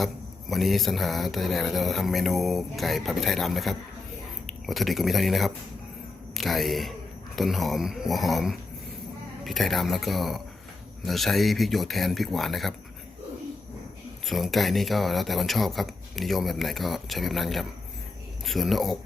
ครับ วันนี้สัญหาตะแหลกเราจะทำเมนูไก่ผัดพริกไทยดำนะครับ วัตถุดิบก็มีเท่านี้นะครับ ไก่ต้นหอม หัวหอมพริกไทยดำแล้วก็เราใช้พริกหยวกแทนพริกหวานนะครับ ส่วนไก่นี่ก็แล้วแต่คนชอบครับ นิยมแบบไหนก็ใช้แบบนั้นครับ ส่วนเนื้ออก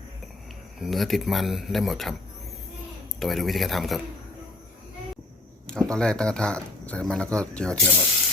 เนื้อติดมันได้หมดครับ ต่อไปดูวิธีการทำครับครับตอนแรกตั้งกระทะใส่มันแล้วก็เจียวเทียมครับ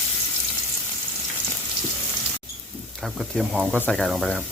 ครับกระเทียมหอมก็ใส่ไก่ลงไปครับ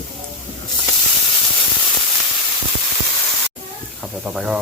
ครับแล้วต่อไปก็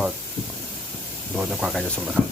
โดนจนกว่าไก่จะสุกนะครับ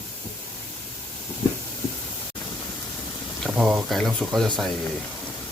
ครับพอไก่เริ่มสุกก็จะใส่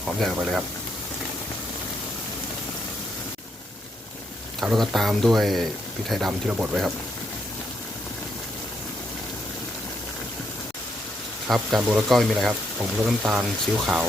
หอมใหญ่ลงไปเลยครับครับแล้วก็ตามด้วยพริกไทยดำที่เราบดไว้ครับ ครับการบดแล้วก็มีอะไรครับผมลดน้ำตาลซีอิ๊วขาว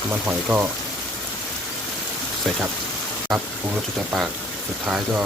น้ำมันหอยก็ ส่ครับ ครับปรุงรสจุดปากสุดท้ายก็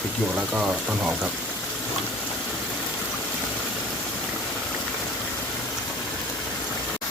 พริกหยวกแล้วก็ต้นหอมครับ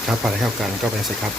ครับผัดให้เข้ากันก็เป็นสิครับ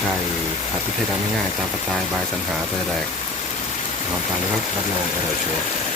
ไก่ผัดพริกไทยดำง่ายๆตามสไตล์บายสันหาเตยแดกลองทานนะครับรับรองอร่อยชัวร์